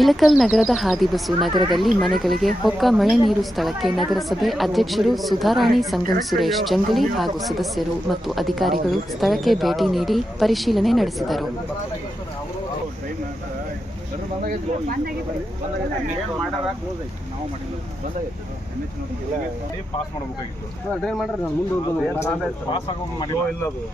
ಇಳಕಲ್ ನಗರದ ಹಾದಿಬಸು ನಗರದಲ್ಲಿ ಮನೆಗಳಿಗೆ ಹೊಕ್ಕ ಮಳೆ ನೀರು ಸ್ಥಳಕ್ಕೆ ನಗರಸಭೆ ಅಧ್ಯಕ್ಷರು ಸುಧಾರಾಣಿ ಸಂಗಮ್ ಸುರೇಶ್ ಜಂಗಲಿ ಹಾಗೂ ಸದಸ್ಯರು ಮತ್ತು ಅಧಿಕಾರಿಗಳು ಸ್ಥಳಕ್ಕೆ ಭೇಟಿ ನೀಡಿ ಪರಿಶೀಲನೆ ನಡೆಸಿದರು.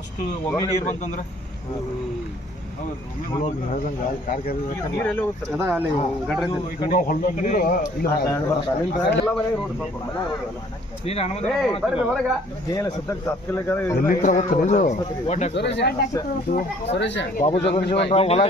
ಅಷ್ಟು ನೀರು ಬಂತಂದ್ರೆ? ಬಾಬು ಹೊಲ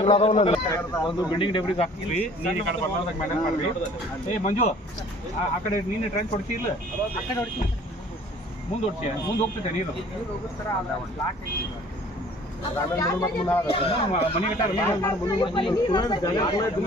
ಮ್ಯಾನೇಜ್ ಮಾಡ್ರಿ ಏ ಮಂಜು ಆ- ಕಡೆ ನೀನು ಟ್ರೆಂಚ್ ಹೊಡ್ತಿಲ್ಲ ಆ ಮುಂದೆ ಮುಂದೆ ಹೋಗ್ತಿದ್ದೆ ನೀರು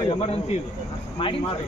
ಎಮರ್ಜೆನ್ಸಿ ಇದು ಮಾಡಿ ಮಾಡಿ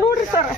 ನೋಡ್ರಿ ಸರ್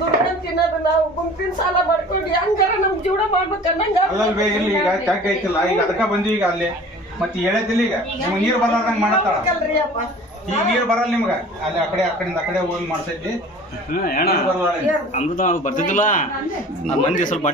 ದುಡ್ಡು ತಿನ್ನೋದು ಗುಂಪಿನ ಸಾಲ ಮಾಡ್ಕೊಂಡು ಹೆಂಗಾರ ನಮ್ ಜೀವನ ಮಾಡ್ಬೇಕು ಅನ್ನಂಗ ಅಲ್ಲಲ್ವೇ, ಇಲ್ಲಿ ಈಗ ಟ್ಯಾಕ್ ಈಗ ಅದಕ್ಕ ಬಂದ್ವಿ ಈಗ ಅಲ್ಲಿ. ಮತ್ತೆ ಹೇಳಿದಿಲ್ಲ ಈಗ ನಿಮ್ಗೆ ನೀರು ಬರಲಾರ್ದಂಗ ಮಾಡತ್ತಾಳ ಈಗ ನೀರು ಬರಲ್ಲ ನಿಮ್ಗ ಅಲ್ಲಿ ಆ ಕಡೆ ಆ ಕಡೆಯಿಂದ ಆ ಕಡೆ ಹೋಗಿ ಮಾಡ್ತೈತಿ ಅದು ಬರ್ತಿದ್ದಿಲ್ಲ ನಮ್ಮ ಮಂದಿ ಸ್ವಲ್ಪ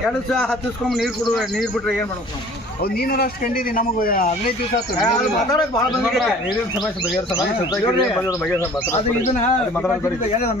ಎರಡು ಸಹ ಹತ್ತಿಸ್ಕೊಂಡ್ ನೀರ್ ಕೊಡುವ ನೀರ್ ಬಿಟ್ರೆ ಏನ್ ಮಾಡ್ಬೇಕು ನಾವು ಹೌದು ನೀನಾರ ಅಷ್ಟು ಕಂಡಿದ್ದೀನಿ ನಮಗೆ ಹದಿನೈದು ದಿವಸ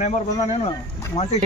ಮೆಂಬರ್ ಬಂದಾನೇನು ಮಾತಿ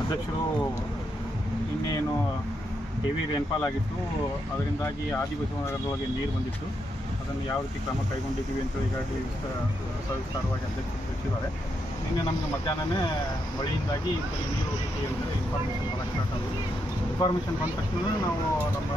ಅಧ್ಯಕ್ಷರು ಇನ್ನೇನು ಹೆವಿ ರೇನ್ಫಾಲ್ ಆಗಿತ್ತು. ಅದರಿಂದಾಗಿ ಆದಿವಾಸಿ ನೀರು ಬಂದಿತ್ತು. ಅದನ್ನು ಯಾವ ರೀತಿ ಕ್ರಮ ಕೈಗೊಂಡಿದ್ದೀವಿ ಅಂತ ಈಗಾಗಲೇ ವಿಸ್ತ- ಸವಿಸ್ತಾರವಾಗಿ ಅಧ್ಯಕ್ಷರು ತಿಳಿಸಿದ್ದಾರೆ. ನಿನ್ನೆ ನಮಗೆ ಮಧ್ಯಾಹ್ನನೇ ಮಳೆಯಿಂದಾಗಿ ನೀರು ಹೋಗಿತ್ತು ಅಂತ ಇನ್ಫಾರ್ಮೇಷನ್ ಬರೋಕ್ಕೆ ಸ್ಟಾರ್ಟ್ ಇನ್ಫಾರ್ಮೇಷನ್ ಬಂದ ತಕ್ಷಣ ನಾವು ನಮ್ಮ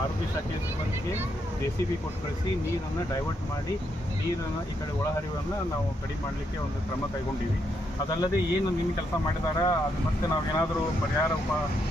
ಆರೋಗ್ಯ ಶಾಖೆಯ ಸಿಬ್ಬಂದಿಗೆ ಜೆ ಸಿ ಬಿ ಕೊಟ್ಟು ಕಳಿಸಿ ನೀರನ್ನು ಡೈವರ್ಟ್ ಮಾಡಿ ನೀರನ್ನು ಈ ಕಡೆ ಒಳಹರಿವನ್ನು ನಾವು ಕಡಿಮೆ ಮಾಡಲಿಕ್ಕೆ ಒಂದು ಕ್ರಮ ಕೈಗೊಂಡಿವಿ. ಅದಲ್ಲದೆ ಏನು ನಿಮ್ಮ ಕೆಲಸ ಮಾಡಿದಾರ, ಅದು ಮತ್ತೆ ನಾವು ಏನಾದರೂ ಪರಿಹಾರ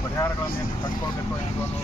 ಪರಿಹಾರಗಳನ್ನು ಏನು ಕಂಡುಕೊಳ್ಬೇಕು ಎಂದು ಅನ್ನೋ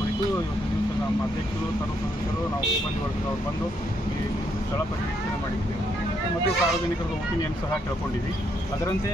ಕುರಿತು ಇವತ್ತು ದಿವಸ ನಮ್ಮ ಅಧ್ಯಕ್ಷರು ಸರ್ವ ಸದಸ್ಯರು, ನಾವು ಸಿಬ್ಬಂದಿ ವರ್ಗದವರು ಬಂದು ಈ ಸ್ಥಳ ಪರಿವೀಕ್ಷಣೆ ಮಾಡಿದ್ದೇವೆ. ಮತ್ತು ಸಾರ್ವಜನಿಕರದ ಒಪಿನಿಯನ್ ಸಹ ಕೇಳ್ಕೊಂಡಿದ್ವಿ. ಅದರಂತೆ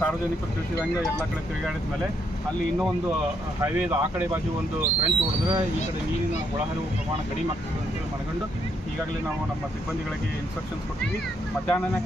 ಸಾರ್ವಜನಿಕರು ತಿಳಿಸಿದಂಗೆ ಎಲ್ಲ ಕಡೆ ತಿರುಗಾಡಿದ ಮೇಲೆ ಅಲ್ಲಿ ಇನ್ನೂ ಒಂದು ಹೈವೇದ ಆ ಕಡೆ ಬಾಜು ಒಂದು ಟ್ರೆಂಚ್ ಹೊಡೆದ್ರೆ ಈ ಕಡೆ ನೀರಿನ ಒಳಹರಿವು ಪ್ರಮಾಣ ಕಡಿಮೆ ಆಗ್ತದೆ ಅಂತೇಳಿ ಮನಗಂಡು ಈಗಾಗಲೇ ನಾವು ನಮ್ಮ ಸಿಬ್ಬಂದಿಗಳಿಗೆ ಇನ್ಸ್ಟ್ರಕ್ಷನ್ಸ್ ಕೊಟ್ಟಿದ್ವಿ. ಮಧ್ಯಾಹ್ನನೇ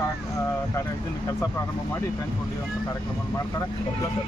ಕಾರ್ಯ, ಇದನ್ನು ಕೆಲಸ ಪ್ರಾರಂಭ ಮಾಡಿ ಟ್ರೆಂಚ್ ಹೊಡೆಯುವಂಥ ಕಾರ್ಯಕ್ರಮವನ್ನು ಮಾಡ್ತಾರೆ. ಪ್ಲಸ್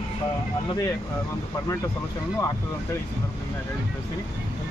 ಅಲ್ಲದೆ ಒಂದು ಪರ್ಮನೆಂಟ್ ಸೊಲ್ಯೂಷನನ್ನು ಆಗ್ತದೆ ಅಂತೇಳಿ ಈ ಸಂದರ್ಭದಲ್ಲಿ ಹೇಳಿ ತಿಳಿಸ್ತೀನಿ.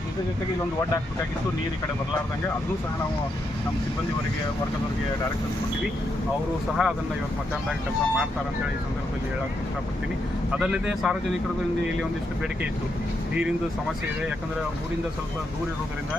ಇದ್ರ ಜೊತೆಗೆ ಇಲ್ಲೊಂದು ಒಡ್ಡು ಹಾಕ್ಬೇಕಾಗಿತ್ತು, ನೀರು ಈ ಕಡೆ ಬರಲಾರ್ದಂಗೆ. ಅದನ್ನು ಸಹ ನಾವು ನಮ್ಮ ಸಿಬ್ಬಂದಿವರಿಗೆ ವರ್ಗದವರಿಗೆ ಡೈರೆಕ್ಷನ್ಸ್ ಕೊಟ್ಟಿವಿ. ಅವರು ಸಹ ಅದನ್ನು ಇವತ್ತು ಮಧ್ಯಾಹ್ನದಾಗ ಕೆಲಸ ಮಾಡ್ತಾರೆ ಅಂತೇಳಿ ಈ ಸಂದರ್ಭದಲ್ಲಿ ಹೇಳೋಕ್ಕೆ ಇಷ್ಟಪಡ್ತೀನಿ. ಅದಲ್ಲದೆ ಸಾರ್ವಜನಿಕರಿಂದ ಇಲ್ಲಿ ಒಂದಿಷ್ಟು ಬೇಡಿಕೆ ಇತ್ತು. ನೀರಿಂದು ಸಮಸ್ಯೆ ಇದೆ. ಯಾಕಂದರೆ ಊರಿಂದ ಸ್ವಲ್ಪ ದೂರ ಇರೋದರಿಂದ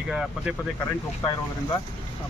ಈಗ ಪದೇ ಪದೇ ಕರೆಂಟ್ ಹೋಗ್ತಾ ಇರೋದರಿಂದ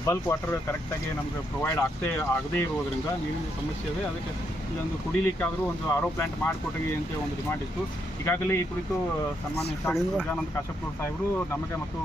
ಬಲ್ಕ್ ವಾಟರ್ ಕರೆಕ್ಟಾಗಿ ನಮಗೆ ಪ್ರೊವೈಡ್ ಆಗ್ತೇ ಆಗದೇ ಇರೋದರಿಂದ ನೀರಿನ ಸಮಸ್ಯೆ ಇದೆ. ಅದಕ್ಕೆ ಇಲ್ಲೊಂದು ಕುಡಿಲಿಕ್ಕಾದರೂ ಒಂದು ಆರೋ ಪ್ಲಾಂಟ್ ಮಾಡಿಕೊಟ್ಟಿವಿ ಅಂತ ಒಂದು ಡಿಮಾಂಡ್ ಇತ್ತು. ಈಗಾಗಲೇ ಈ ಕುರಿತು ಸನ್ಮಾನ್ಯ ಶಾಸಕ ಗಜಾನಂದ ಕಾಶಪ್ಪನವ್ರ ಸಾಹೇಬರು ನಮಗೆ ಮತ್ತು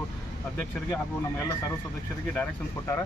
ಅಧ್ಯಕ್ಷರಿಗೆ ಹಾಗೂ ನಮ್ಮ ಎಲ್ಲ ಸರ್ವ ಸದಸ್ಯರಿಗೆ ಡೈರೆಕ್ಷನ್ಸ್ ಕೊಟ್ಟಾರೆ.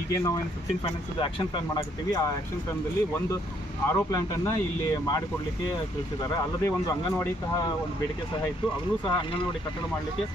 ಈಗೇನು ನಾವು ಏನು ಫಿಫ್ಟೀನ್ ಫೈನಾನ್ಸ್ ಆ್ಯಕ್ಷನ್ ಪ್ಲಾನ್ ಮಾಡಾಕತ್ತೀವಿ. ಆ ಆ್ಯಕ್ಷನ್ ಪ್ಲಾನ್ದಲ್ಲಿ ಒಂದು ಆರೋ ಪ್ಲಾಂಟನ್ನು ಇಲ್ಲಿ ಮಾಡಿಕೊಡ್ಲಿಕ್ಕೆ ತಿಳಿಸಿದ್ದಾರೆ. ಅಲ್ಲದೆ ಒಂದು ಅಂಗನವಾಡಿ ಸಹ ಒಂದು ಬೇಡಿಕೆ ಸಹ ಇತ್ತು. ಅದನ್ನು ಸಹ ಅಂಗನವಾಡಿ ಕಟ್ಟಡ ಮಾಡಲಿಕ್ಕೆ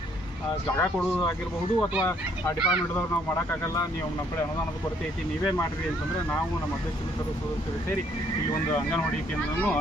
ಜಾಗ ಕೊಡೋದಾಗಿರಬಹುದು ಅಥವಾ, ಆ ಡಿಪಾರ್ಟ್ಮೆಂಟ್ದವ್ರು ನಾವು ಮಾಡೋಕ್ಕಾಗಲ್ಲ, ನೀವು ನಮ್ಮ ಕಡೆ ಅನುದಾನದ ಕೊರತೆ ಐತಿ, ನೀವೇ ಮಾಡಿರಿ ಅಂತಂದರೆ ನಾವು ನಮ್ಮ ಅಧ್ಯಕ್ಷರು, ಸದಸ್ಯರು ಸೇರಿ ಈ ಒಂದು ಅಂಗನವಾಡಿ ಕೇಂದ್ರವನ್ನು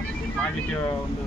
ಮಾಡಲಿಕ್ಕೆ ಒಂದು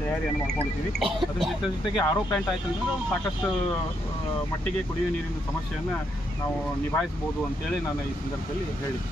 ತಯಾರಿಯನ್ನು ಮಾಡ್ಕೊಂಡಿದ್ದೀವಿ. ಅದ್ರ ಜೊತೆ ಜೊತೆಗೆ ಆರೋ ಪ್ಲಾಂಟ್ ಆಯ್ತು ಅಂದ್ರೆ ಸಾಕಷ್ಟು ಮಟ್ಟಿಗೆ ಕುಡಿಯುವ ನೀರಿನ ಸಮಸ್ಯೆಯನ್ನು ನಾವು ನಿಭಾಯಿಸ್ಬೋದು ಅಂತೇಳಿ ನಾನು ಈ ಸಂದರ್ಭದಲ್ಲಿ ಹೇಳಿದ್ದೆ.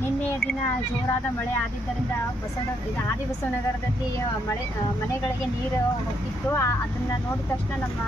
ನಿನ್ನೆಯ ದಿನ ಜೋರಾದ ಮಳೆ ಆದಿದ್ದರಿಂದ ಬಸವ ಇದು ಆದಿ ಬಸವನಗರದಲ್ಲಿ ಮಳೆ ಮನೆಗಳಿಗೆ ನೀರು ಹೋಗ್ತಿತ್ತು. ಅದನ್ನು ನೋಡಿದ ತಕ್ಷಣ ನಮ್ಮ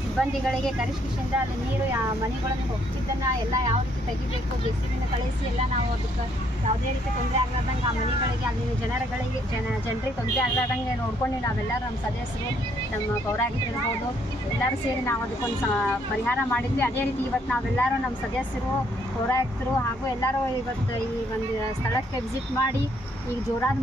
ಸಿಬ್ಬಂದಿಗಳಿಗೆ ಕರಿಷ್ಕಿಶಿಂದ ಅಲ್ಲಿ ನೀರು ಮನೆಗಳನ್ನು ಹೋಗ್ತಿದ್ದನ್ನು ಎಲ್ಲ ಯಾವ ರೀತಿ ತೆಗಿಬೇಕು ಸಿ ಕಳಿಸಿ ಎಲ್ಲ ನಾವು ಅದಕ್ಕೆ ಯಾವುದೇ ರೀತಿ ತೊಂದರೆ ಆಗಲಾರ್ದಂಗೆ ಆ ಮನೆಗಳಿಗೆ ಜನರುಗಳಿಗೆ ಜನ, ಜನರಿಗೆ ತೊಂದರೆ ಆಗ್ಲಾರ್ದಂಗೆ ನೋಡ್ಕೊಂಡು ನಾವೆಲ್ಲರೂ ನಮ್ಮ ಸದಸ್ಯರು, ನಮ್ಮ ಪೌರಾಗಿರ್ಬೋದು ಎಲ್ಲರೂ ಸೇರಿ ನಾವು ಅದಕ್ಕೊಂದು ಪರಿಹಾರ ಮಾಡಿದ್ವಿ. ಅದೇ ರೀತಿ ಇವತ್ತು ನಾವೆಲ್ಲರೂ ನಮ್ಮ ಸದಸ್ಯರು, ಪೌರಾಯುಕ್ತರು ಹಾಗೂ ಎಲ್ಲರೂ ಇವತ್ತು ಈ ಒಂದು ಸ್ಥಳಕ್ಕೆ ವಿಸಿಟ್ ಮಾಡಿ ಈಗ ಜೋರಾದ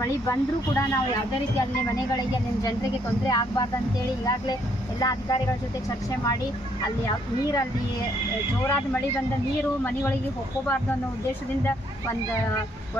ಮಳೆ ಬಂದರೂ ಕೂಡ ನಾವು ಯಾವುದೇ ರೀತಿ ಅಲ್ಲಿ ಮನೆಗಳಿಗೆ ಅಲ್ಲಿನ ಜನರಿಗೆ ತೊಂದರೆ ಆಗಬಾರ್ದು ಅಂತೇಳಿ ಈಗಾಗಲೇ ಎಲ್ಲ ಅಧಿಕಾರಿಗಳ ಜೊತೆ ಚರ್ಚೆ ಮಾಡಿ, ಅಲ್ಲಿ ನೀರಲ್ಲಿ ಜೋರಾದ ಮಳೆ ಬಂದ ನೀರು ಮನೆಗಳಿಗೆ ಹೋಗ್ಕೋಬಾರ್ದು ಅನ್ನೋ ಉದ್ದೇಶದಿಂದ ಒಂದು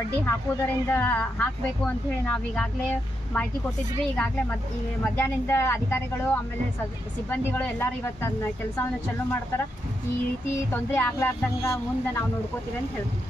ಒಡ್ಡಿ ಹಾಕೋದರಿಂದ ಹಾಕಬೇಕು ಅಂತೇಳಿ ನಾವು ಈಗಾಗಲೇ ಮಾಹಿತಿ ಕೊಟ್ಟಿದ್ವಿ. ಈಗಾಗಲೇ ಮದ್, ಈ ಮಧ್ಯಾಹ್ನದಿಂದ ಅಧಿಕಾರಿಗಳು, ಆಮೇಲೆ ಸಿಬ್ಬಂದಿಗಳು ಎಲ್ಲರೂ ಇವತ್ತು ಅದನ್ನ ಕೆಲಸವನ್ನು ಚಾಲೂ ಮಾಡ್ತಾರೆ. ಈ ರೀತಿ ತೊಂದರೆ ಆಗ್ಲಾರ್ದಂಗೆ ಮುಂದೆ ನಾವು ನೋಡ್ಕೋತೀವಿ ಅಂತ ಹೇಳ್ತೀವಿ.